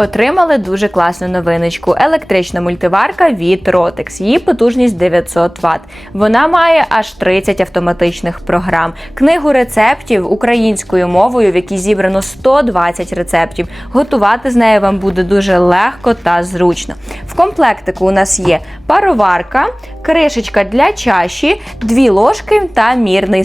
Отримали дуже класну новиночку. Електрична мультиварка від Rotex. Її потужність 900 Вт. Вона має аж 30 автоматичних програм, книгу рецептів українською мовою, в якій зібрано 120 рецептів. Готувати з нею вам буде дуже легко та зручно. В комплектику у нас є пароварка, кришечка для чаші, дві ложки та мірний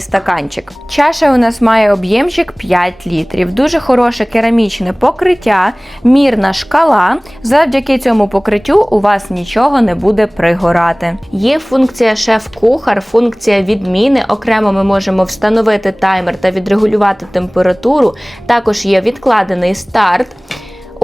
стаканчик. Чаша у нас має об'ємчик 5 літрів. Дуже хороше керамічне покриття, мірна шкала. Завдяки цьому покриттю у вас нічого не буде пригорати. Є функція шеф-кухар, функція відміни. Окремо ми можемо встановити таймер та відрегулювати температуру. Також є відкладений старт.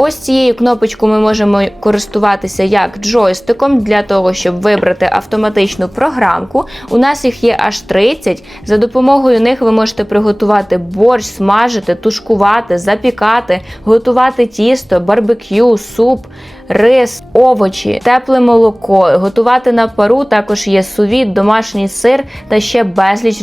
Ось цією кнопочкою ми можемо користуватися як джойстиком для того, щоб вибрати автоматичну програмку. У нас їх є аж 30. За допомогою них ви можете приготувати борщ, смажити, тушкувати, запікати, готувати тісто, барбекю, суп, рис, овочі, тепле молоко, готувати на пару. Також є сувіт, домашній сир та ще безліч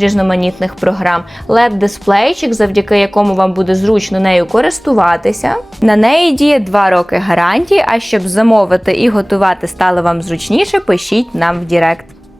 різноманітних програм. led дисплейчик, завдяки якому вам буде зручно нею користуватися. На неї діє 2 роки гарантії. А щоб замовити і готувати стало вам зручніше, пишіть нам в Директ.